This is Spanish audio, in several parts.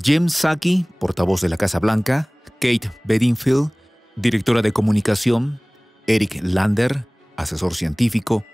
James Saki, portavoz de la Casa Blanca, Kate Bedingfield, directora de comunicación, Eric Lander, asesor científico,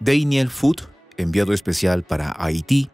Daniel Foote, enviado especial para Haití,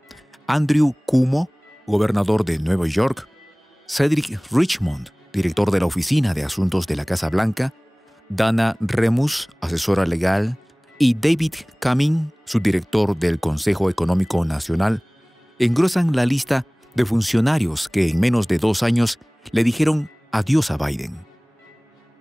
Andrew Cuomo, gobernador de Nueva York, Cedric Richmond, director de la Oficina de Asuntos de la Casa Blanca, Dana Remus, asesora legal, y David Cumming, subdirector del Consejo Económico Nacional, engrosan la lista de funcionarios que en menos de dos años le dijeron adiós a Biden.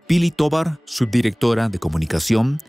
Billy Tobar, subdirectora de comunicación,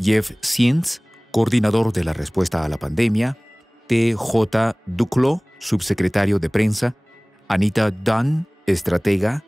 Jeff Sienz, coordinador de la respuesta a la pandemia, T.J. Duclo, subsecretario de prensa, Anita Dunn, estratega,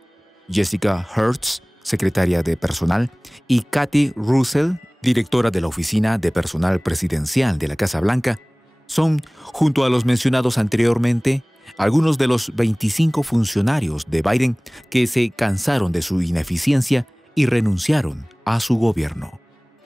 Jessica Hertz, secretaria de personal, y Kathy Russell, directora de la Oficina de Personal Presidencial de la Casa Blanca, son, junto a los mencionados anteriormente, algunos de los 25 funcionarios de Biden que se cansaron de su ineficiencia y renunciaron a su gobierno.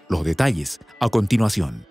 Los detalles a continuación.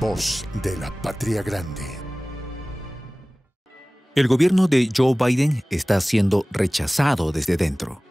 Voz de la Patria Grande. El gobierno de Joe Biden está siendo rechazado desde dentro.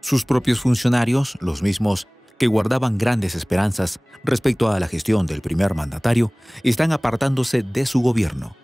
Sus propios funcionarios, los mismos que guardaban grandes esperanzas respecto a la gestión del primer mandatario, están apartándose de su gobierno.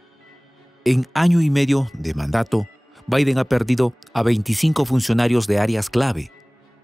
En año y medio de mandato, Biden ha perdido a 25 funcionarios de áreas clave,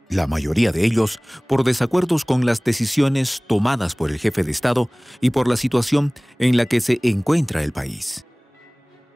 la mayoría de ellos por desacuerdos con las decisiones tomadas por el jefe de Estado y por la situación en la que se encuentra el país.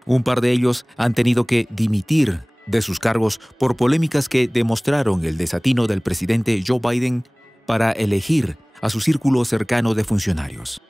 Un par de ellos han tenido que dimitir de sus cargos por polémicas que demostraron el desatino del presidente Joe Biden para elegir a su círculo cercano de funcionarios.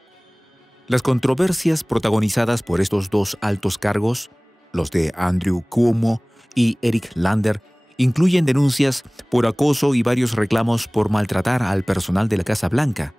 Las controversias protagonizadas por estos dos altos cargos, los de Andrew Cuomo y Eric Lander, incluyen denuncias por acoso y varios reclamos por maltratar al personal de la Casa Blanca.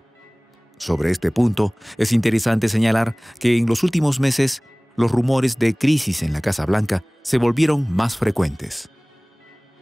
Sobre este punto, es interesante señalar que en los últimos meses los rumores de crisis en la Casa Blanca se volvieron más frecuentes.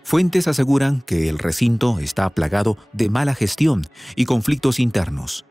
Fuentes aseguran que el recinto está plagado de mala gestión y conflictos internos.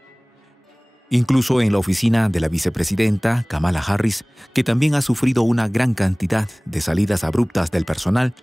Incluso en la oficina de la vicepresidenta Kamala Harris, que también ha sufrido una gran cantidad de salidas abruptas del personal,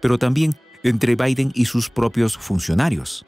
pero también entre Biden y sus propios funcionarios.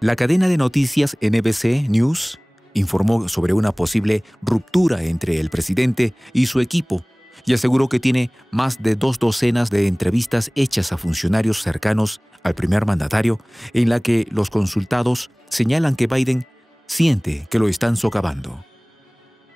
La cadena de noticias NBC News informó sobre una posible ruptura entre el presidente y su equipo y aseguró que tiene más de dos docenas de entrevistas hechas a funcionarios cercanos al primer mandatario en la que los consultados señalan que Biden siente que lo están socavando.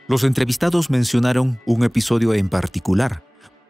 Los entrevistados mencionaron un episodio en particular,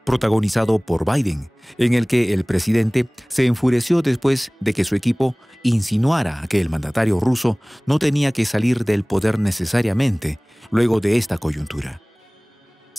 protagonizado por Biden, en el que el presidente se enfureció después de que su equipo insinuara que el mandatario ruso no tenía que salir del poder necesariamente luego de esta coyuntura.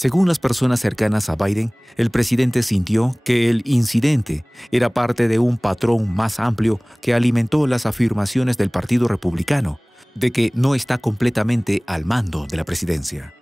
Según las personas cercanas a Biden, el presidente sintió que el incidente era parte de un patrón más amplio que alimentó las afirmaciones del Partido Republicano de que no está completamente al mando de la presidencia.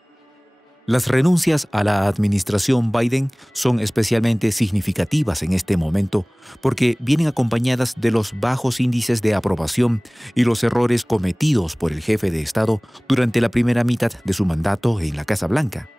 Las renuncias a la administración Biden son especialmente significativas en este momento porque vienen acompañadas de los bajos índices de aprobación y los errores cometidos por el jefe de Estado durante la primera mitad de su mandato en la Casa Blanca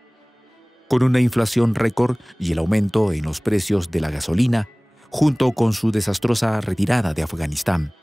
con una inflación récord y el aumento en los precios de la gasolina, junto con su desastrosa retirada de Afganistán.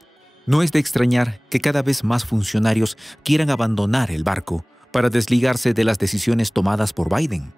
No es de extrañar que cada vez más funcionarios quieran abandonar el barco para desligarse de las decisiones tomadas por Biden.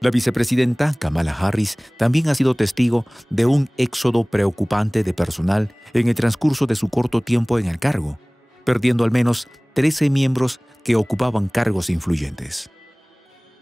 La vicepresidenta Kamala Harris también ha sido testigo de un éxodo preocupante de personal en el transcurso de su corto tiempo en el cargo, perdiendo al menos 13 miembros que ocupaban cargos influyentes.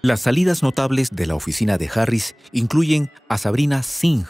Las salidas notables de la oficina de Harris incluyen a Sabrina Singh,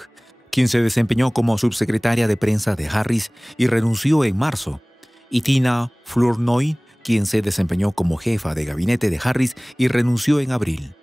quien se desempeñó como subsecretaria de prensa de Harris y renunció en marzo, y Tina Flournoy, quien se desempeñó como jefa de gabinete de Harris y renunció en abril.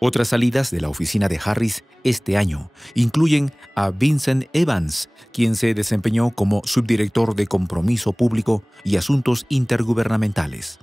Otras salidas de la oficina de Harris este año incluyen a Vincent Evans, quien se desempeñó como subdirector de Compromiso Público y Asuntos Intergubernamentales,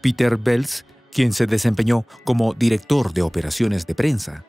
Peter Bells, quien se desempeñó como director de operaciones de prensa.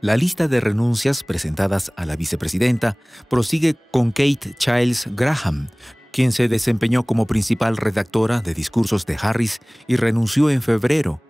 La lista de renuncias presentadas a la vicepresidenta prosigue con Kate Childs Graham, quien se desempeñó como principal redactora de discursos de Harris y renunció en febrero.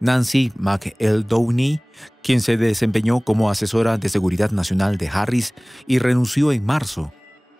Nancy McEldowney, quien se desempeñó como asesora de seguridad nacional de Harris y renunció en marzo.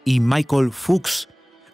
Y Michael Fuchs,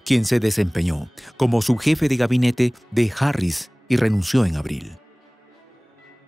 quien se desempeñó como subjefe de gabinete de Harris y renunció en abril.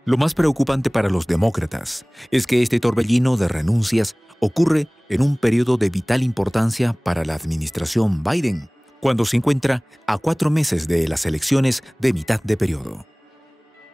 Lo más preocupante para los demócratas es que este torbellino de renuncias ocurre en un periodo de vital importancia para la administración Biden, cuando se encuentra a cuatro meses de las elecciones de mitad de periodo.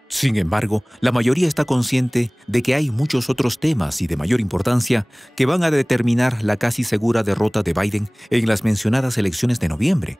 Sin embargo, la mayoría está consciente de que hay muchos otros temas y de mayor importancia que van a determinar la casi segura derrota de Biden en las mencionadas elecciones de noviembre.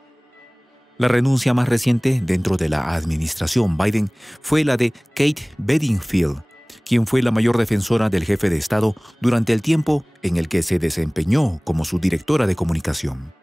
La renuncia más reciente dentro de la administración Biden fue la de Kate Bedingfield, quien fue la mayor defensora del jefe de Estado durante el tiempo en el que se desempeñó como su directora de comunicación.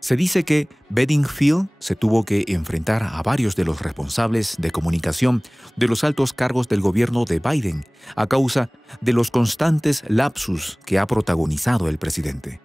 Se dice que Bedingfield se tuvo que enfrentar a varios de los responsables de comunicación de los altos cargos del gobierno de Biden a causa de los constantes lapsus que ha protagonizado el presidente.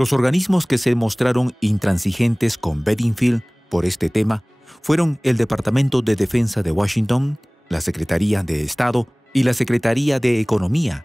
Los organismos que se mostraron intransigentes con Bedingfield por este tema fueron el Departamento de Defensa de Washington, la Secretaría de Estado y la Secretaría de Economía.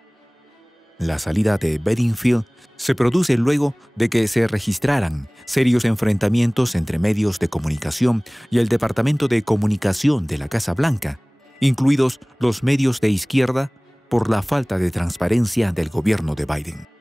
La salida de Bedingfield se produce luego de que se registraran serios enfrentamientos entre medios de comunicación y el Departamento de Comunicación de la Casa Blanca, incluidos los medios de izquierda, por la falta de transparencia del gobierno de Biden.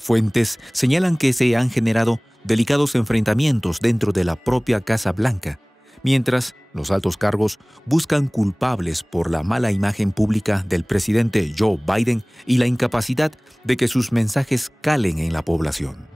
Fuentes señalan que se han generado delicados enfrentamientos dentro de la propia Casa Blanca, mientras los altos cargos buscan culpables por la mala imagen pública del presidente Joe Biden y la incapacidad de que sus mensajes calen en la población.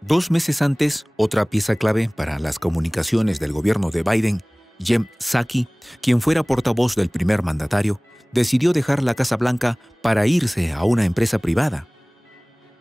Dos meses antes, otra pieza clave para las comunicaciones del gobierno de Biden, Jem Psaki, quien fuera portavoz del primer mandatario, decidió dejar la Casa Blanca para irse a una empresa privada.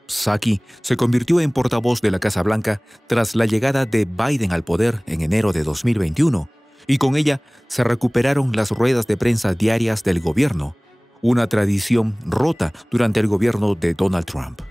Psaki se convirtió en portavoz de la Casa Blanca tras la llegada de Biden al poder en enero de 2021, y con ella se recuperaron las ruedas de prensa diarias del gobierno, una tradición rota durante el gobierno de Donald Trump.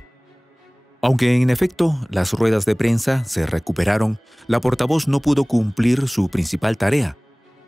Aunque en efecto las ruedas de prensa se recuperaron, la portavoz no pudo cumplir su principal tarea,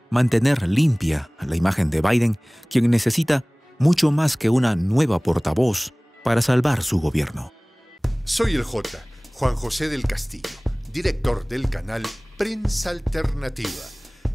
mantener limpia la imagen de Biden, quien necesita mucho más que una nueva portavoz para salvar su gobierno. Soy el J, Juan José del Castillo, director del canal Prensa Alternativa.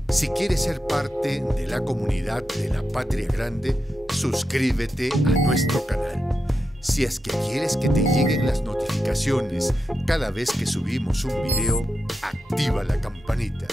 Si quieres ser parte de la comunidad de la Patria Grande, suscríbete a nuestro canal. Si es que quieres que te lleguen las notificaciones cada vez que subimos un video, activa la campanita.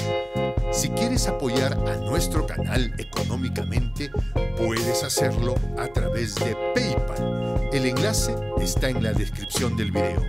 Si quieres apoyar a nuestro canal económicamente, puedes hacerlo a través de PayPal. El enlace está en la descripción del video.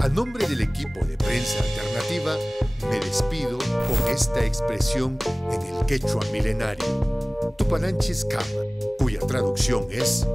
A nombre del equipo de prensa alternativa, me despido con esta expresión en el quechua milenario, Tupananchis Kama, cuya traducción es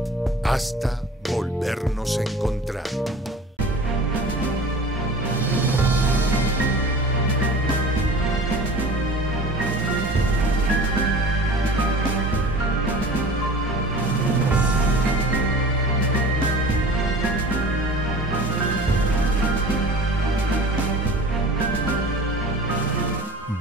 hasta volvernos a encontrar.